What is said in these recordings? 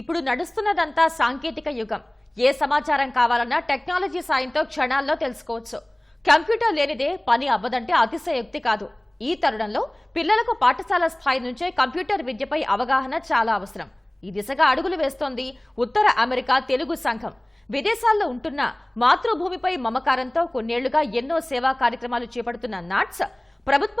ఇప్పుడు నడుస్తున్నదంతా సాంకేతిక యుగం. ఏ సమాచారం కావాలన్నా టెక్నాలజీ సాయంతో క్షణాల్లో తెలుసుకోవచ్చు. కంప్యూటర్ లేనిదే పని అవ్వదంటే అతిశయోక్తి కాదు. ఈ తరుణంలో పిల్లలకు పాఠశాల స్థాయి నుంచే కంప్యూటర్ విద్యపై అవగాహన చాలా అవసరం. ఈ దిశగా అడుగులు వేస్తోంది ఉత్తర అమెరికా తెలుగు సంఘం. విదేశాల్లో ఉంటున్న మాతృభూమిపై మమకారంతో కొన్నేళ్ళుగా ఎన్నో సేవా కార్యక్రమాలు చేపడుతున్న నాట్స్ ప్రభుత్వ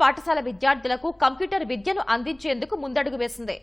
పాఠశాల విద్యార్థులకు కంప్యూటర్ విద్యను అందించేందుకు ముందడుగు వేసింది.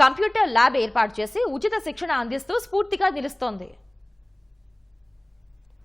కంప్యూటర్ ల్యాబ్ ఏర్పాటు చేసి ఉచిత శిక్షణ అందిస్తూ స్ఫూర్తిగా నిలుస్తోంది.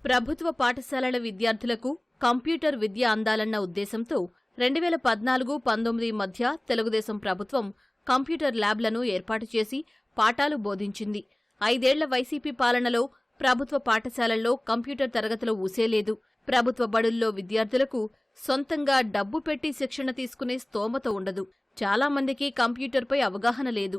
ప్రభుత్వ పాఠశాలల విద్యార్థులకు కంప్యూటర్ విద్య అందాలన్న ఉద్దేశంతో రెండు వేల పద్నాలుగు పంతొమ్మిది మధ్య తెలుగుదేశం ప్రభుత్వం కంప్యూటర్ ల్యాబ్లను ఏర్పాటు చేసి పాఠాలు బోధించింది. ఐదేళ్ళ వైసీపీ పాలనలో ప్రభుత్వ పాఠశాలల్లో కంప్యూటర్ తరగతులు ఊసేలేదు. ప్రభుత్వ బడుల్లో విద్యార్థులకు సొంతంగా డబ్బు పెట్టి శిక్షణ తీసుకునే స్తోమత ఉండదు. చాలా మందికి కంప్యూటర్పై అవగాహన లేదు.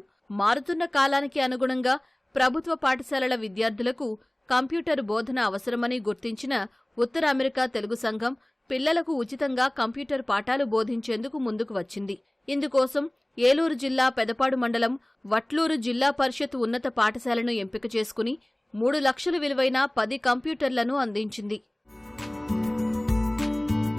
మారుతున్న కాలానికి అనుగుణంగా ప్రభుత్వ పాఠశాలల విద్యార్థులకు కంప్యూటర్ బోధన అవసరమని గుర్తించిన ఉత్తర అమెరికా తెలుగు సంఘం పిల్లలకు ఉచితంగా కంప్యూటర్ పాఠాలు బోధించేందుకు ముందుకు వచ్చింది. ఇందుకోసం ఏలూరు జిల్లా పెదపాడు మండలం వట్లూరు జిల్లా పరిషత్ ఉన్నత పాఠశాలను ఎంపిక చేసుకుని మూడు లక్షలు విలువైన పది కంప్యూటర్లను అందించింది.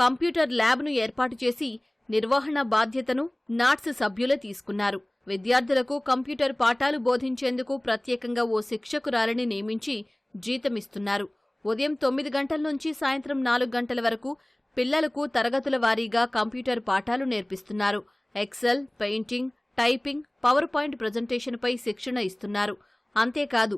కంప్యూటర్ ల్యాబ్ను ఏర్పాటు చేసి నిర్వహణ బాధ్యతను నాట్స్ సభ్యులే తీసుకున్నారు. విద్యార్థులకు కంప్యూటర్ పాఠాలు బోధించేందుకు ప్రత్యేకంగా ఓ శిక్షకురాలిని నియమించి జీతమిస్తున్నారు. ఉదయం తొమ్మిది గంటల నుంచి సాయంత్రం నాలుగు గంటల వరకు పిల్లలకు తరగతుల వారీగా కంప్యూటర్ పాఠాలు నేర్పిస్తున్నారు. Excel painting typing power point ప్రజెంటేషన్పై శిక్షణ ఇస్తున్నారు. అంతేకాదు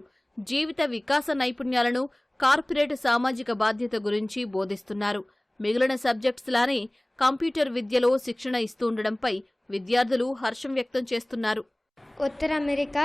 జీవిత వికాస నైపుణ్యాలను కార్పొరేట్ సామాజిక బాధ్యత గురించి బోధిస్తున్నారు. మిగిలిన సబ్జెక్ట్స్ లానే కంప్యూటర్ విద్యలో శిక్షణ ఇస్తూ ఉండడంపై విద్యార్థులు హర్షం వ్యక్తం చేస్తున్నారు. ఉత్తర అమెరికా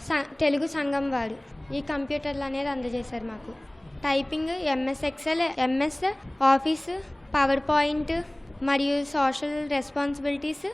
స- తెలుగు సంఘం వారు ఈ కంప్యూటర్లు అనేది అందజేశారు మాకు. Typing MS Excel MS office power point మరియు social responsibilities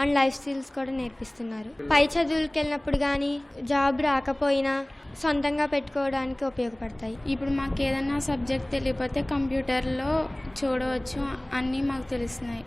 and life skills కూడా నేర్పిస్తున్నారు. పై చదువులకు వెళ్ళినప్పుడు కానీ జాబ్ రాకపోయినా సొంతంగా పెట్టుకోవడానికి ఉపయోగపడతాయి. ఇప్పుడు మాకు ఏదైనా సబ్జెక్ట్ తెలియకపోతే కంప్యూటర్లో చూడవచ్చు అన్నీ మాకు తెలుస్తున్నాయి.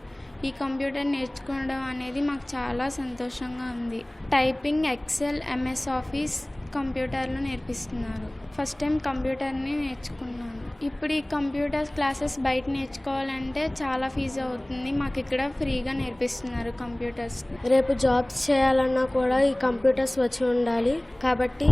ఈ కంప్యూటర్ నేర్చుకోవడం అనేది మాకు చాలా సంతోషంగా ఉంది. టైపింగ్ ఎక్సెల్ ఎంఎస్ ఆఫీస్ కంప్యూటర్లో నేర్పిస్తున్నారు. ఫస్ట్ టైం కంప్యూటర్ని నేర్చుకున్నాను. ఇప్పుడు ఈ కంప్యూటర్ క్లాసెస్ బయట నేర్చుకోవాలంటే చాలా ఫీజు అవుతుంది. మాకు ఇక్కడ ఫ్రీగా నేర్పిస్తున్నారు కంప్యూటర్స్. రేపు జాబ్స్ చేయాలన్నా కూడా ఈ కంప్యూటర్స్ వచ్చి ఉండాలి. కాబట్టి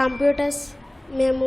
కంప్యూటర్స్ మేము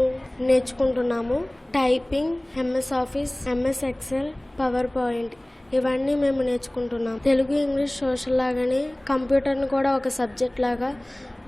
నేర్చుకుంటున్నాము. Typing MS office MS Excel power point ఇవన్నీ మేము నేర్చుకుంటున్నాం. తెలుగు ఇంగ్లీష్ సోషల్ లాగానే కంప్యూటర్ని కూడా ఒక సబ్జెక్ట్ లాగా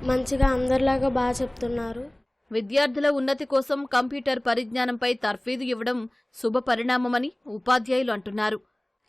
మంచిగా అందరిలాగా బాగా చెప్తున్నారు. విద్యార్థుల ఉన్నతి కోసం కంప్యూటర్ పరిజ్ఞానంపై తర్ఫీదు ఇవ్వడం శుభ పరిణామమని ఉపాధ్యాయులు అంటున్నారు.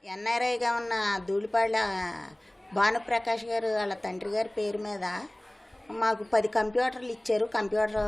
ఎన్ఆర్ఐగా ఉన్న ధూళిపాళ్ళ భానుప్రకాష్ గారు వాళ్ళ తండ్రి గారి పేరు మీద మాకు పది కంప్యూటర్లు ఇచ్చారు కంప్యూటర్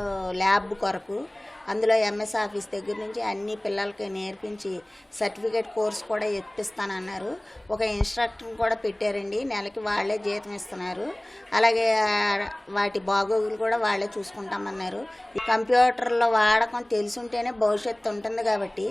ల్యాబ్ కొరకు. అందులో ఎంఎస్ ఆఫీస్ దగ్గర నుంచి అన్ని పిల్లలకి నేర్పించి సర్టిఫికేట్ కోర్స్ కూడా ఇప్పిస్తానన్నారు. ఒక ఇన్స్ట్రక్టర్ కూడా పెట్టారండి నెలకి వాళ్ళే జీతం ఇస్తున్నారు. అలాగే వాటి బాగోగులు కూడా వాళ్ళే చూసుకుంటామన్నారు. ఈ కంప్యూటర్లో వాడకం తెలుసుంటేనే భవిష్యత్తు ఉంటుంది కాబట్టి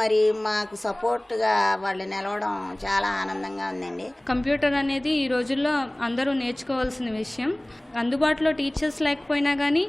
మరి మాకు సపోర్ట్గా వాళ్ళు నిలవడం చాలా ఆనందంగా ఉందండి. కంప్యూటర్ అనేది ఈ రోజుల్లో అందరూ నేర్చుకోవాల్సిన విషయం. అందుబాటులో టీచర్స్ లేకపోయినా కానీ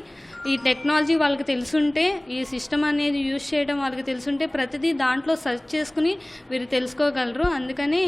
ఈ టెక్నాలజీ వాళ్ళకి తెలుసుంటే ఈ సిస్టమ్ అనేది యూజ్ చేయడం వాళ్ళకి తెలుసుంటే ప్రతిదీ దాంట్లో సెర్చ్ చేసుకుని వీరు తెలుసుకోగలరు. అందుకని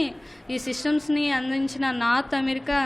ఈ సిస్టమ్స్ని అందించిన నార్త్ అమెరికా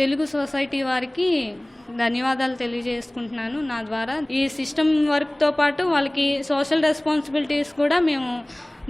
తెలుగు సొసైటీ వారికి ధన్యవాదాలు తెలియజేసుకుంటున్నాను నా ద్వారా. ఈ సిస్టమ్ వర్క్తో పాటు వాళ్ళకి సోషల్ రెస్పాన్సిబిలిటీస్ కూడా మేము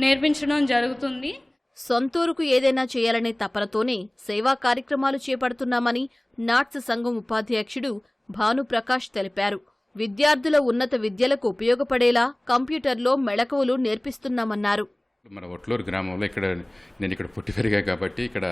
నేర్పించడం జరుగుతుంది. సొంతూరుకు ఏదైనా చేయాలనే తపనతోనే సేవా కార్యక్రమాలు చేపడుతున్నామని నాట్స్ సంఘం ఉపాధ్యక్షుడు భానుప్రకాష్ తెలిపారు. విద్యార్థుల ఉన్నత విద్యలకు ఉపయోగపడేలా కంప్యూటర్లో మెళకువలు నేర్పిస్తున్నామన్నారు. మన ఒట్లూరు గ్రామంలో ఇక్కడ నేను ఇక్కడ పుట్టి పెరిగా కాబట్టి ఇక్కడ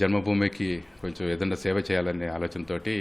జన్మభూమికి కొంచెం ఏదైనా సేవ చేయాలనే ఆలోచనతోటి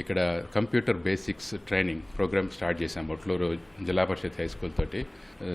ఇక్కడ computer basics training program start చేశాం ఒట్లూరు జిల్లా పరిషత్ హై స్కూల్ తోటి.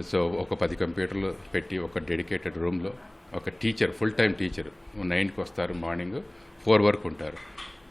సో ఒక పది కంప్యూటర్లు పెట్టి ఒక డెడికేటెడ్ రూమ్లో ఒక టీచర్ ఫుల్ టైం టీచర్ నైన్కి వస్తారు మార్నింగ్ ఫోర్ వరకు ఉంటారు.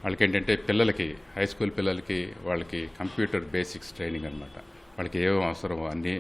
వాళ్ళకి ఏంటంటే పిల్లలకి హై స్కూల్ పిల్లలకి వాళ్ళకి కంప్యూటర్ బేసిక్స్ ట్రైనింగ్ అనమాట వాళ్ళకి ఏమేమి అవసరమో అన్నీ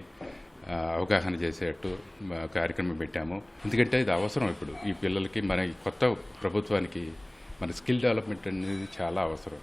అవగాహన చేసేటట్టు కార్యక్రమం పెట్టాము. ఎందుకంటే ఇది అవసరం ఇప్పుడు. ఈ పిల్లలకి మన కొత్త ప్రభుత్వానికి మన స్కిల్ డెవలప్మెంట్ అనేది చాలా అవసరం.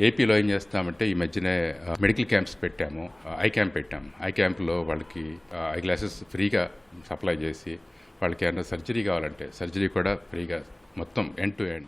ఏపీలో ఏం చేస్తామంటే ఈ మధ్యనే మెడికల్ క్యాంప్స్ పెట్టాము. ఐ క్యాంప్ పెట్టాము. ఐ క్యాంప్లో వాళ్ళకి ఐ గ్లాసెస్ ఫ్రీగా సప్లై చేసి వాళ్ళకి ఏమైనా సర్జరీ కావాలంటే సర్జరీ కూడా ఫ్రీగా మొత్తం ఎండ్ టు ఎండ్